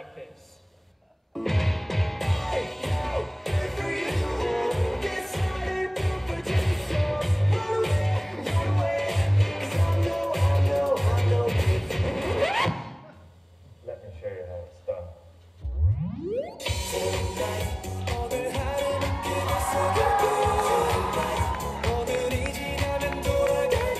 like this.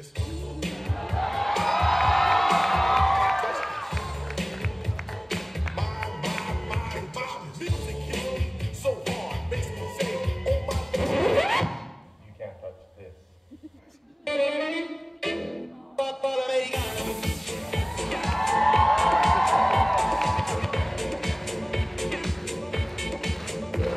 It's.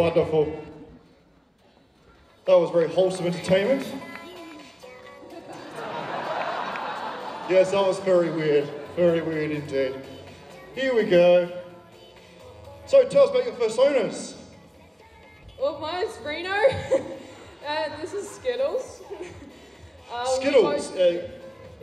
Wonderful. That was very wholesome entertainment. Yes, that was very weird. Very weird indeed. Here we go. So tell us about your personas. Well, mine's Reno, and this is Skittles. Um, Skittles. Uh,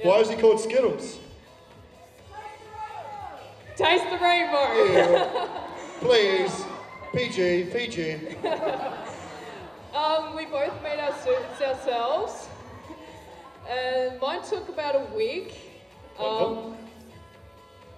Why is he called Skittles? Taste the rainbow. Please. PG, PG. um, we both made our suits ourselves, and mine took about a week. Um,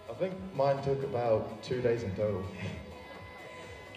I think mine took about two days in total.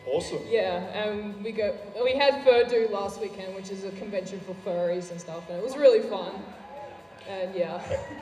Awesome. yeah, and we go. We had FurDU last weekend, which is a convention for furries and stuff, and it was really fun. And yeah.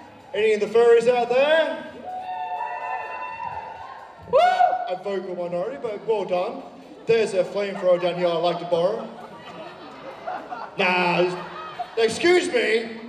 Any of the furries out there? Woo! A vocal minority, but well done. There's a flamethrower down here I'd like to borrow. Nah, excuse me.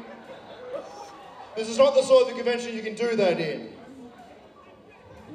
This is not the sort of convention you can do that in.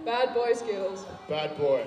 Bad boy Skittles. Bad boy.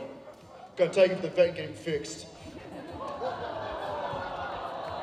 Gotta take him to the vet and get him fixed.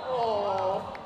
Aww.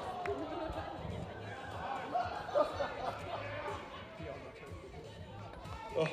Oh,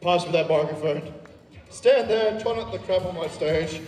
pass me that microphone. Stand there, try not to crap on my stage.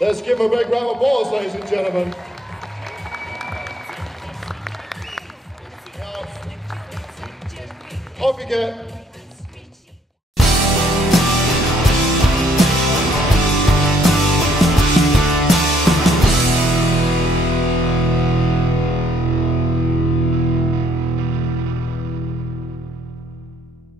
Let's give him a big round of applause, ladies and gentlemen. Off you get.